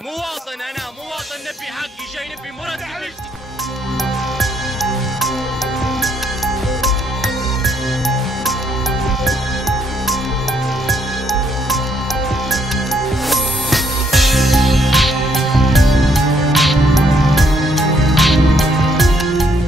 مواطن أنا مواطن نبي حقي جاي نبي مرتب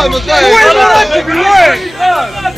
وين مرتب وين؟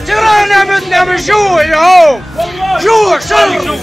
ترانا متنا من جوع اهو جوع شر.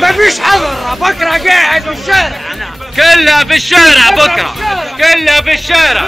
ما فيش حضر. بكره قاعد في الشارع. كلها في الشارع بكرة. كلها في الشارع.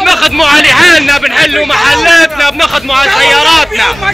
بنخدموا على حالنا بنحلوا محلاتنا بنخدموا على سياراتنا